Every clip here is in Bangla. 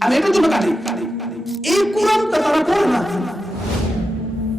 আমি এটার জন্য কাঁদি এই কোরআনটা তারা পড়ে না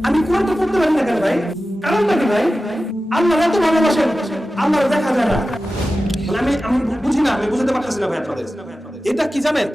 আমি কোরআনটা পড়তে পারি না কেন ভাই কারণটা কি ভাই আল্লাহ এত ভালোবাসেন আল্লাহ দেখা যায় না মানে আমি আমি বুঝি না আমি বুঝতে পারতেছি না ভাই আপনাদের এটা কি জানেন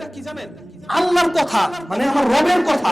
আল্লাহর কথা মানে আমার রবের কথা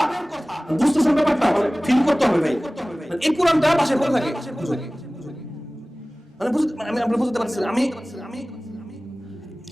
বুঝতেছেন ব্যাপারটা ফিল করতে হবে ভাই মানে এই কোরআনটা বাসায় করে থাকে মানে বুঝতে মানে আমি আমরা বুঝতে পারছি। আমি আমি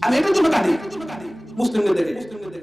আমি এটার জন্য কাঁদি মুসলিমদের দেখে এই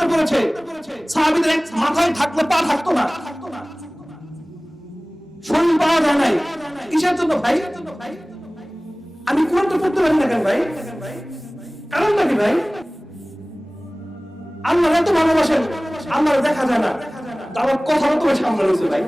সাহাবীদের মাথায় থাকলে পা থাকতো না। শরীর পাওয়া যায় নাই। কিসের জন্য ভাই? আমি কোরআনটা পড়তে পারি না কেন ভাই? কারণটা কি ভাই? আল্লাহ এত ভালোবাসেন আল্লাহ দেখা যায় না। আমার কথা তো বেশি সামনে রয়েছে ভাই।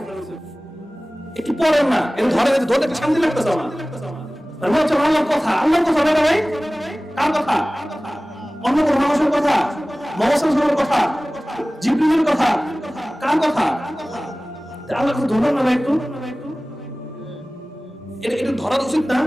একটু পড়েন না? এটা ধরে ধরে একটু শান্তি লাগতেছে আমার। মনে হচ্ছে আল্লাহর কথা। আল্লাহর কথা ভাই কার কথা? অন্য কোনো মানুষের কথা? মহাসের কথা? জিবরিলের কথা, কার কথা? না একটু। এটা ধরা উচিত না।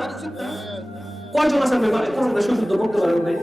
কয়জন আছেন মানে সুশুদ্ধ করতে ভাই।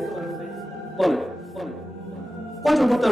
বলে কয়জন করতে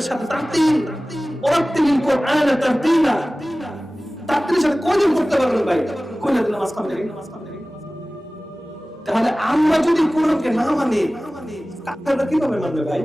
সাথে তারতিল ওরাত্তিল কোরআন তারতিলা সাথে কয়জন করতে পারবেন ভাই? কইলা দিলাম নামাজ তাহলে আমরা যদি কোরআনকে না মানি কাফেররা কীভাবে মানবে ভাই?